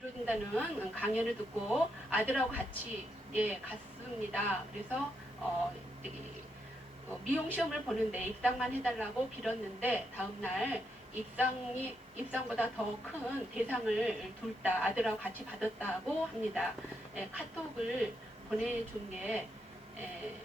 이루어진다는 강연을 듣고 아들하고 같이 예 갔습니다. 그래서 어, 이, 어, 미용 시험을 보는데 입상만 해달라고 빌었는데 다음 날 입상이 입상보다 더 큰 대상을 둘 다 아들하고 같이 받았다고 합니다. 예, 카톡을 보내준 게 예,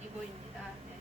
이거입니다. 네.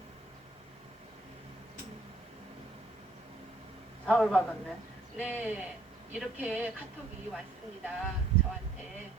상을 받았네. 네, 이렇게 카톡이 왔습니다. 저한테.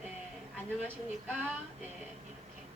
네, 안녕하십니까? 네, 이렇게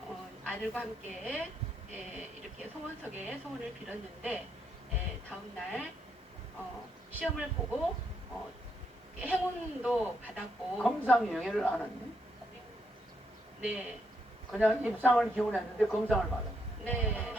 어, 아들과 함께 예, 이렇게 소원석에 소원을 빌었는데 예, 다음 날 어, 시험을 보고 어, 행운도 받았고 검상 영예를 안 했네. 네, 그냥 입상을 기원했는데 검상을 받았네. 네.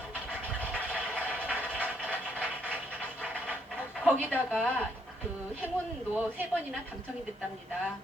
거기다가 그 행운도 세 번이나 당첨이 됐답니다.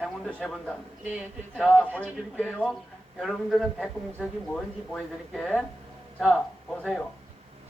행운도 세번 당. 네, 그래서 자, 이렇게 사진을 보여드릴게요. 보내왔습니다. 여러분들은 백공석이 뭔지 보여드릴게. 자, 보세요.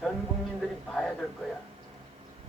전 국민들이 봐야 될 거야.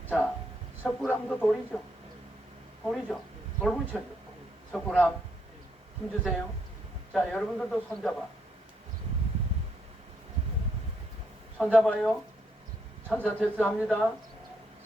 자, 석굴암도 돌이죠. 돌이죠. 돌 붙여줘. 석굴암. 힘 주세요. 자, 여러분들도 손잡아. 손잡아요. 천사 테스트 합니다.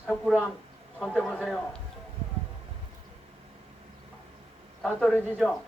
석굴암 손 떼보세요. 다 떨어지죠?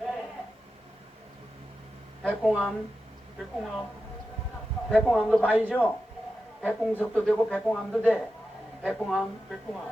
백공암, 백공암, 백공암도 봐야죠? 백공석도 되고 백공암도 돼. 백공암 백공암,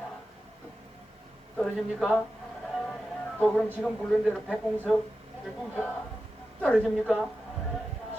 떨어집니까? 또 그럼 지금 부른 대로 백공석 백공석, 떨어집니까?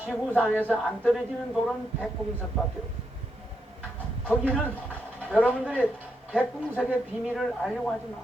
지구상에서 안 떨어지는 돌은 백공석밖에 없어. 거기는 여러분들이 백공석의 비밀을 알려고 하지 마.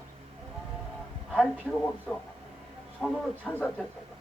알 필요가 없어. 손으로 천사 tes트해봐.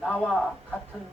나와 같은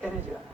에너지가 나.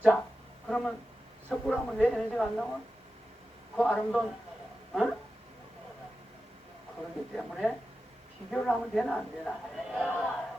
자, 그러면 석굴하면 왜 에너지가 안 나와? 그 아름다운, 어? 그렇기 때문에 비교를 하면 되나 안 되나?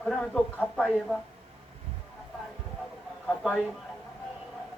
그러면 또 가빠이 해봐. 가빠이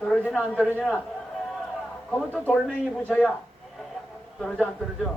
떨어지나 안 떨어지나? 그건 또 돌멩이 붙여야 떨어져 안 떨어져?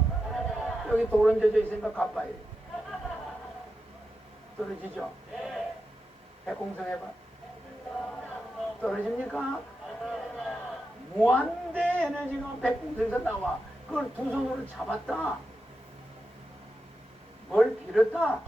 여기 돌 얹어져 있으니까 가빠이 떨어지죠? 백공석 해봐. 떨어집니까? 무한대 에너지가 백공석에서 나와. 그걸 두 손으로 잡았다. 뭘 빌었다.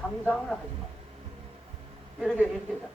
상상을 하지 마. 이렇게 이렇게 다.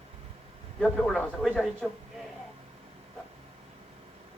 옆에 올라가서 의자 있죠? 자,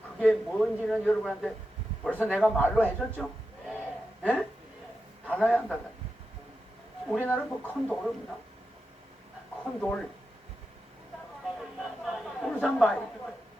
그게 뭔지는 여러분한테 벌써 내가 말로 해줬죠? 예? 달아야 한다. 우리나라 뭐큰 돌입니다. 큰 돌. 울산바위.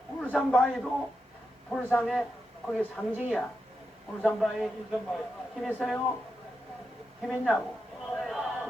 울산바위도 불산의 거기 상징이야. 울산바위 울산바위, 힘 있어요? 힘 있냐고.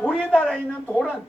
우리나라에 있는 돌은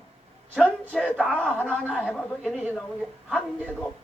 전체 다 하나하나 해봐도 에너지 나오는 게 한 개도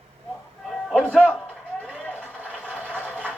없어.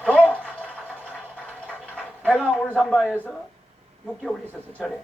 또 내가 울산바위에서 6개월 있었어 절에.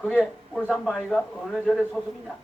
그게 울산 바위가 어느 절의 소속이냐?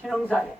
신흥사에.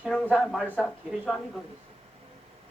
신흥사 말사 계좌암이 거기 있어.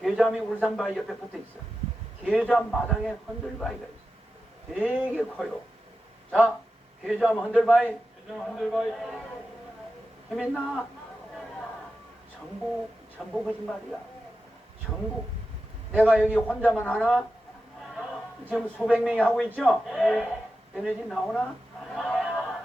계좌암이 울산 바위 옆에 붙어 있어. 계좌암 마당에 흔들 바위가 있어. 되게 커요. 자, 계좌암 흔들 바위 대전 한들바위, 힘 있나? 전부 전부 거짓말이야. 전부. 내가 여기 혼자만 하나? 지금 수백 명이 하고 있죠? 에너지 나오나?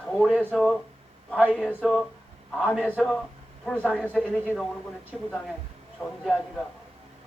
돌에서, 바위에서, 암에서, 불상에서 에너지 나오는 거는 지구상에 존재하지가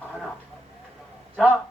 않아. 자,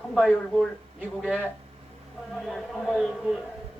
큰 바위 얼굴, 미국의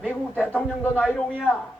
미국 대통령도 나이롱이야.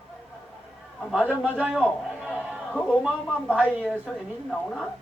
아, 맞아, 맞아요. 그 어마어마한 바위에서 에너지 나오나?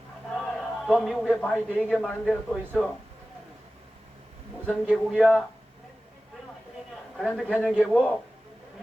또 미국의 바위 되게 많은 데가 또 있어. 무슨 계곡이야? 그랜드 캐년 계곡.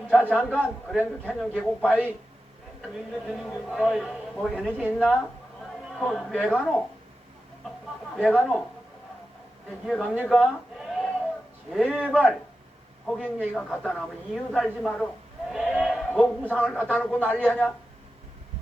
자, 잠깐. 그랜드 캐년 계곡 바위. 그린드 캐닝 바위, 뭐 에너지 있나? 그왜 가노? 왜 가노? 네, 이해 갑니까? 제발 호갱 얘기가 갖다 나오면 이유 달지 마라. 뭐 우상을 갖다 놓고 난리하냐?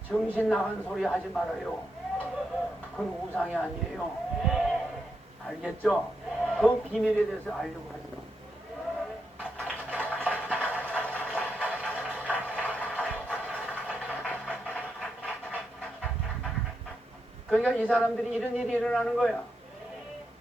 정신 나간 소리 하지 말아요. 그건 우상이 아니에요. 알겠죠? 그 비밀에 대해서 알려고 하지 마. 그러니까 이 사람들이 이런 일이 일어나는 거야.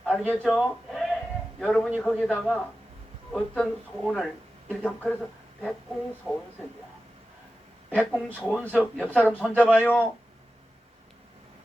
알겠죠? 여러분이 거기다가 어떤 소원을 이렇게 하면 그래서 백공소원석이야. 백공소원석 옆 사람 손잡아요.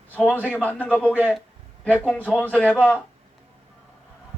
소원석이 맞는가 보게 백공소원석 해봐.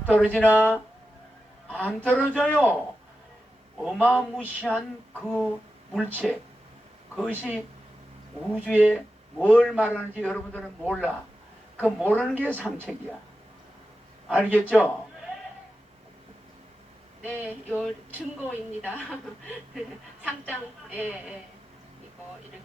떨어지나? 안 떨어져요. 어마무시한 그 물체 그것이 우주에 뭘 말하는지 여러분들은 몰라. 그 모르는 게 상책이야. 알겠죠? 네, 요 증거입니다. 상장, 예, 예, 이거 이렇게,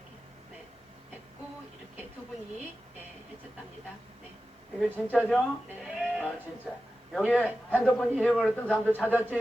네, 했고 이렇게 두 분이 네, 했었답니다. 네, 이게 진짜죠? 네, 아 진짜. 여기 에 핸드폰 잃어버렸던 사람들 찾았지?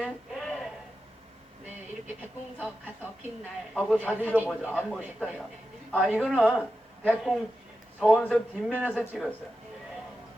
네, 이렇게 백궁석 가서 빈날. 아, 그 사진 좀 보자. 아, 네, 멋있다, 네, 야. 네, 네. 아 이거는 백공 서원석 뒷면에서 찍었어요.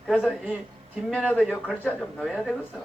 그래서 이 뒷면에도 이 글자 좀 넣어야 되겠어.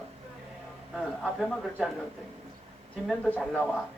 어, 앞에만 글자 안 넣었더니 뒷면도 잘 나와.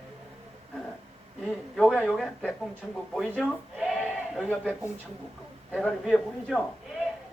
어, 이 요게 요게 백공천국 보이죠? 여기가 백공천국 대가리 위에 보이죠?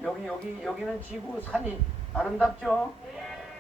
여기 여기 여기는 지구 산이 아름답죠?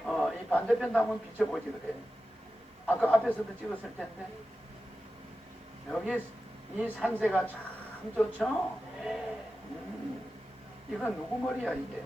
어, 이 반대편도 한번 비춰보지 그래. 아까 앞에서도 찍었을 텐데 여기 이 산세가 참 좋죠? 음, 이건 누구 머리야 이게?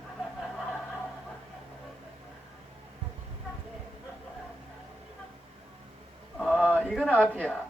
아, 이거는 앞이야.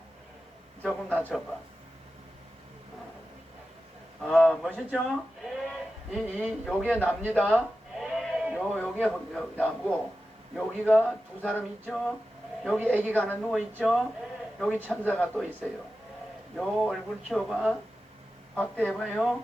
조금 낮춰봐. 아, 멋있죠? 이, 이, 요게 납니다. 요, 요게 여- 나고, 여기가 두 사람 있죠? 여기 애기가 하나 누워있죠? 여기 천사가 또 있어요. 요 얼굴 키워봐. 확대해 봐요.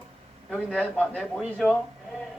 여기 내, 마- 내 보이죠?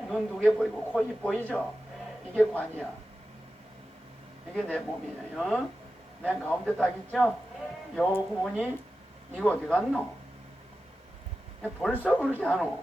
눈 두 개 보이고 코 입 보이죠? 이게 관이야. 이게 내 몸이에요. 맨 가운데 딱 있죠? 요 부분이 이거 어디 갔노? 야, 벌써 그렇게 하노?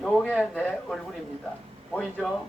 요게 내 얼굴입니다. 보이죠?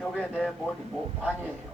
요게 내 머리, 뭐, 관이에요.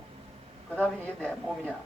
그 다음에 이게 내 몸이야.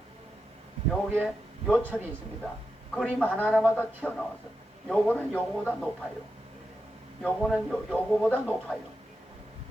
요게 요철이 있습니다. 그림 하나하나마다 튀어나와서 요거는 요거보다 높아요. 요거는 요, 요거보다 높아요.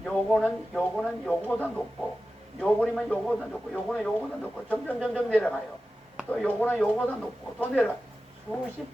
요거는 요거는 요거보다 높고 요 그림은 요거보다 높고 요거는 요거보다 높고 점점 점점 내려가요. 또 요거는 요거보다 높고 또 내려가 수십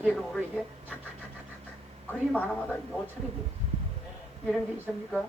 개로 이게 착착착착착 그림 하나마다 요철이 돼요. 이런 게 있습니까?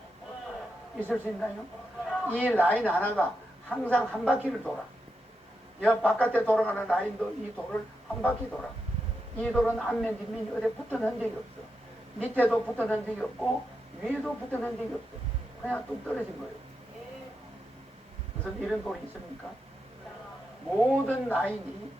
있을 수 있나요? 이 라인 하나가 항상 한 바퀴를 돌아. 여 바깥에 돌아가는 라인도 이 돌을 한 바퀴 돌아. 이 돌은 앞면 뒷면이 어디 붙은 흔적이 없어. 밑에도 붙은 흔적이 없고 위에도 붙은 흔적이 없어. 그냥 뚝 떨어진 거예요. 무슨 이런 돌이 있습니까? 모든 라인이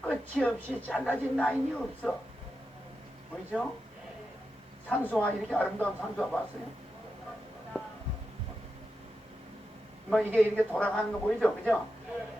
끝이 없이 잘라진 라인이 없어. 보이죠? 산수화 이렇게 아름다운 산수화 봤어요? 뭐 이게 이렇게 돌아가는 거 보이죠? 그죠?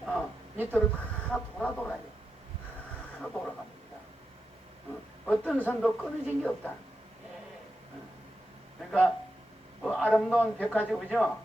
어, 밑으로 다 돌아 돌아요. 다 돌아갑니다. 어, 어떤 선도 끊어진 게 없다. 어, 그러니까 뭐 아름다운 백화점 그죠?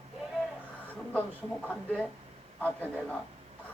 아름다운 수묵한데 앞에 내가 탁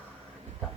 있다.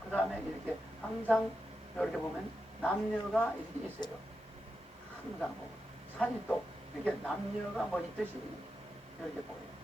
그 다음에 이렇게 항상 이렇게 보면 남녀가 이렇게 있어요. 항상 보면 산이 또 이렇게 남녀가 뭐 있듯이 이렇게 보여요.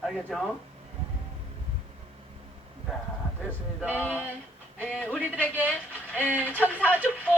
알겠죠? 자, 됐습니다. 네, 예, 우리들에게 예, 천사 축복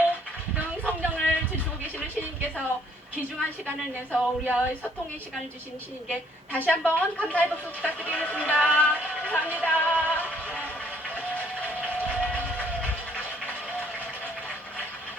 등 성령을 주시고 계시는 신님께서 귀중한 시간을 내서 우리와의 소통의 시간을 주신 신님께 다시 한번 감사의 박수 부탁드리겠습니다. 감사합니다. 네.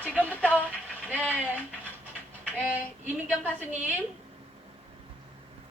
지금부터 네, 네, 이민경 가수님